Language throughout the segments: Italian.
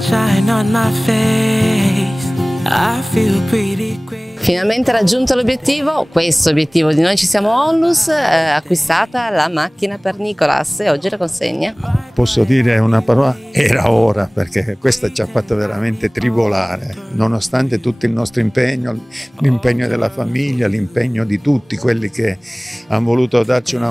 sunshine on my face. I feel pretty great. Finalmente raggiunto l'obiettivo, questo obiettivo di Noi Ci Siamo Onlus, eh, acquistata la macchina per Nicolas e oggi la consegna. Posso dire una parola? Era ora perché questa ci ha fatto veramente tribolare, nonostante tutto il nostro impegno, l'impegno della famiglia, l'impegno di tutti quelli che hanno voluto darci una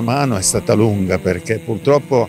mano è stata lunga perché purtroppo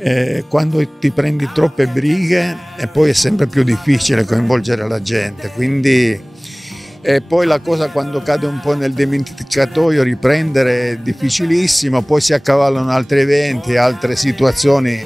eh, quando ti prendi troppe brighe e poi è sempre più difficile coinvolgere la gente, quindi e poi la cosa quando cade un po' nel dimenticatoio riprendere è difficilissimo, poi si accavallano altri eventi, altre situazioni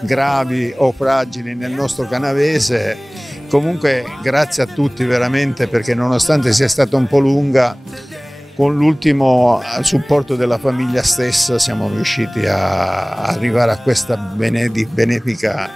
gravi o fragili nel nostro canavese. Comunque grazie a tutti veramente perché nonostante sia stata un po' lunga, con l'ultimo supporto della famiglia stessa siamo riusciti a arrivare a questa benefica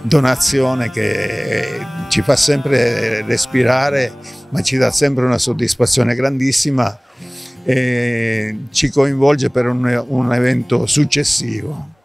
donazione che ci fa sempre respirare ma ci dà sempre una soddisfazione grandissima e ci coinvolge per un, un evento successivo.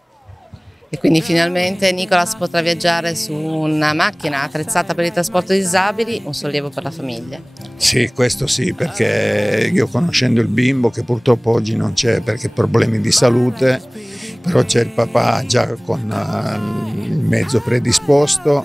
E quindi finalmente Nicolas potrà viaggiare su una macchina attrezzata per il trasporto disabili, un sollievo per la famiglia. Sì, questo sì, perché io conoscendo il bimbo che purtroppo oggi non c'è perché problemi di salute, però c'è il papà già con eh, il mezzo predisposto,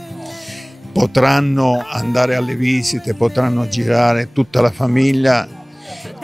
potranno andare alle visite, potranno girare tutta la famiglia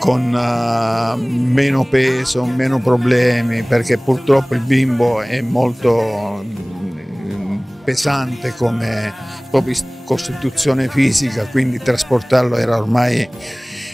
con uh, meno peso, meno problemi, perché purtroppo il bimbo è molto mm, pesante come proprio costituzione fisica, quindi trasportarlo era ormai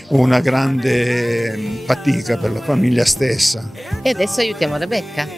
una grande fatica per la famiglia stessa. E adesso aiutiamo Rebecca.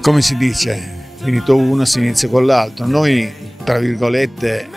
Come si dice, finito uno si inizia con l'altro. Noi, tra virgolette, eh,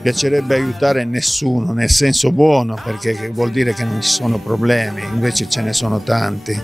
piacerebbe aiutare nessuno, nel senso buono, perché vuol dire che non ci sono problemi, invece ce ne sono tanti.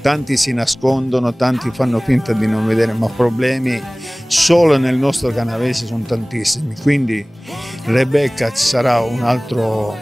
Tanti si nascondono, tanti fanno finta di non vedere, ma problemi solo nel nostro canavese sono tantissimi. Quindi Rebecca sarà un altro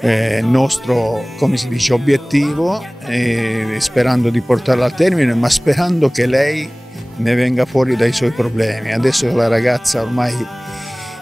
eh, nostro come si dice, obiettivo, eh, sperando di portarla al termine, ma sperando che lei ne venga fuori dai suoi problemi. Adesso la ragazza ormai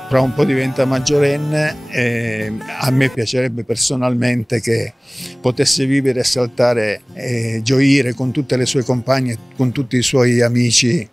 fra un po' diventa maggiorenne e a me piacerebbe personalmente che potesse vivere saltare e gioire con tutte le sue compagne, con tutti i suoi amici,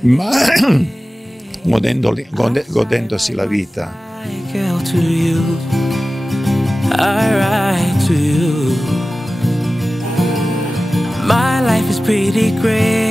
ma godendosi la vita. My life is pretty great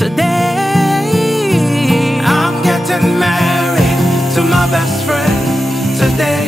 Today. I'm getting married to my best friend Today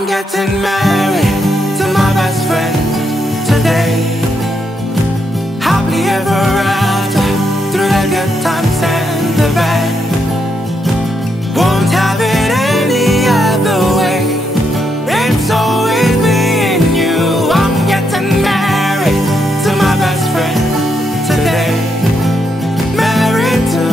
I'm getting married to my best friend today.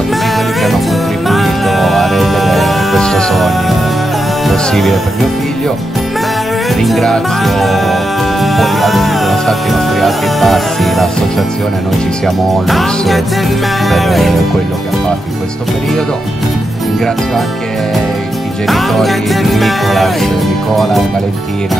Tutti quelli che hanno contribuito a rendere questo sogno possibile per mio figlio. Ringrazio un po' di altri, nonostante i nostri alti e bassi, l'associazione Noi Ci Siamo Onlus per quello che ha fatto in questo periodo. Ringrazio anche i genitori di Nicolas, Nicola e Valentina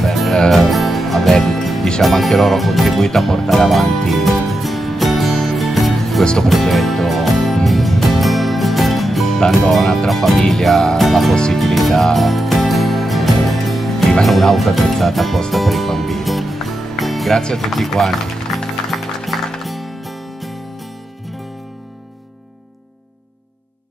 per eh, aver diciamo, anche loro contribuito a portare avanti questo progetto dando a un'altra famiglia la possibilità eh, di avere un'auto attrezzata apposta per i bambini. Grazie a tutti quanti.